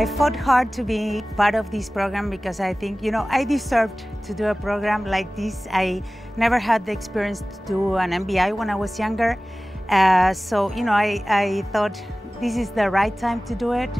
I fought hard to be part of this program because I think, you know, I deserved to do a program like this. I never had the experience to do an MBA when I was younger. Uh, so, you know, I, I thought this is the right time to do it.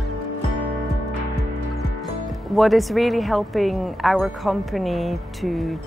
What is really helping our company to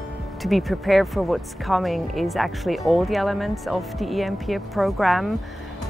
to be prepared for what's coming is actually all the elements of the AMP program.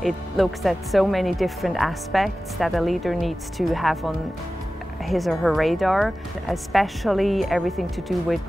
It looks at so many different aspects that a leader needs to have on his or her radar, especially everything to do with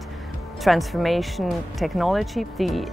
transformation technology. The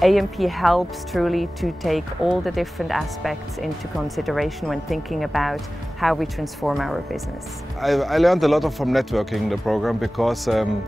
AMP helps truly to take all the different aspects into consideration when thinking about how we transform our business. I, I learned a lot from networking the program because um,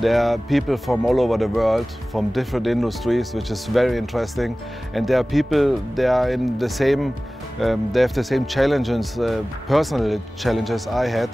there are people from all over the world, from different industries, which is very interesting. And there are people, they are in the same, um, they have the same challenges, uh, personal challenges I had.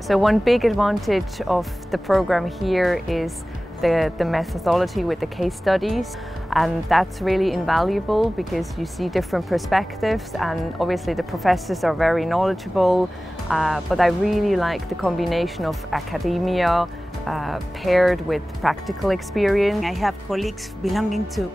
So one big advantage of the program here is the, the methodology with the case studies and that's really invaluable because you see different perspectives and obviously the professors are very knowledgeable uh, but I really like the combination of academia uh, paired with practical experience. I have colleagues belonging to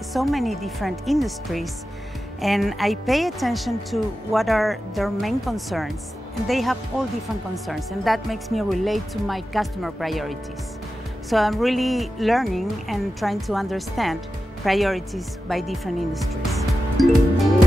so many different industries and I pay attention to what are their main concerns and they have all different concerns and that makes me relate to my customer priorities. So I'm really learning and trying to understand priorities by different industries.